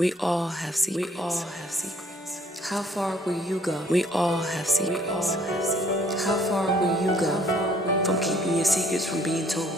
We all have secrets. We all have secrets. How far will you go? We all have secrets. We all have secrets. How far will you go from keeping your secrets from being told?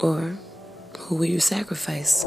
Or who will you sacrifice?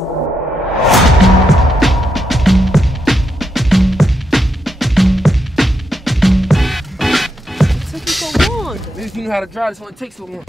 took you so long? At least you know how to drive, so it takes so long.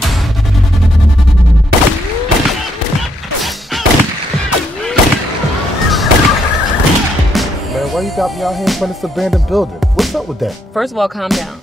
Man, why you got me out here in front of this abandoned building? What's up with that? First of all, calm down.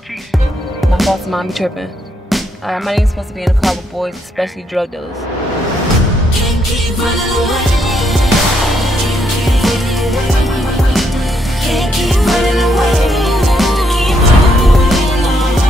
My foster mom be tripping. Alright, my name's supposed to be in a car with boys, especially drug dealers. Can't keep running away. Can't keep running away.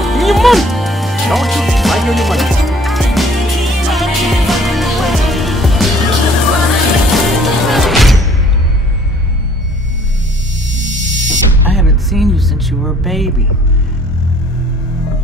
Give me your money! Don't you? I give your money. Since you were a baby.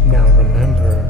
Now remember,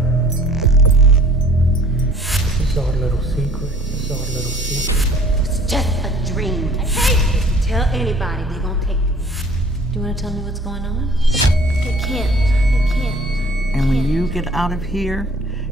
it's our little secret. It's our little secret. It's just a dream. I hate Tell anybody they're gonna take this. Do you want to tell me what's going on? They can't. I can't. And when you get out of here,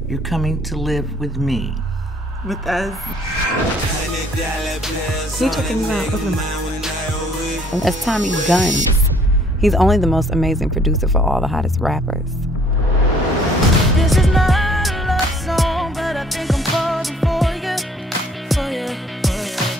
you're coming to live with me. With us. You checking me out? That's Tommy Guns. He's only the most amazing producer for all the hottest rappers. This is not a love song, but I think I'm falling for you. For you.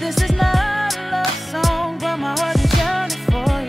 This is not a love song, but my heart is yearning for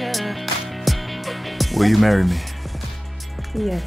you. Will you marry me? Yes.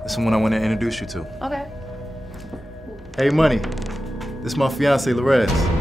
That's someone I want to introduce you to. Okay. Hey, Money. This is my fiance, Larez.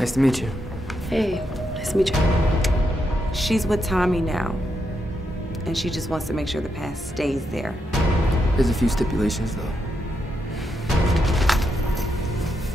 Nice to meet you. Hey, nice to meet you. She's with Tommy now. And she just wants to make sure the past stays there. There's a few stipulations, though.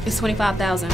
It's 25000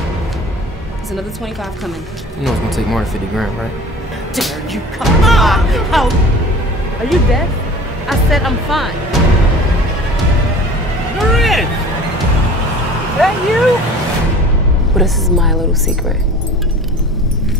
There's another 25 coming. You know it's gonna take more than 50 grand, right? Dare you come on? How Are you deaf? I said I'm fine. But this is my little secret.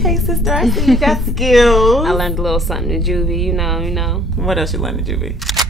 Hey, sister, I see you got skills. I learned a little something in juvie, you know, you know. What else you learned at Juvie?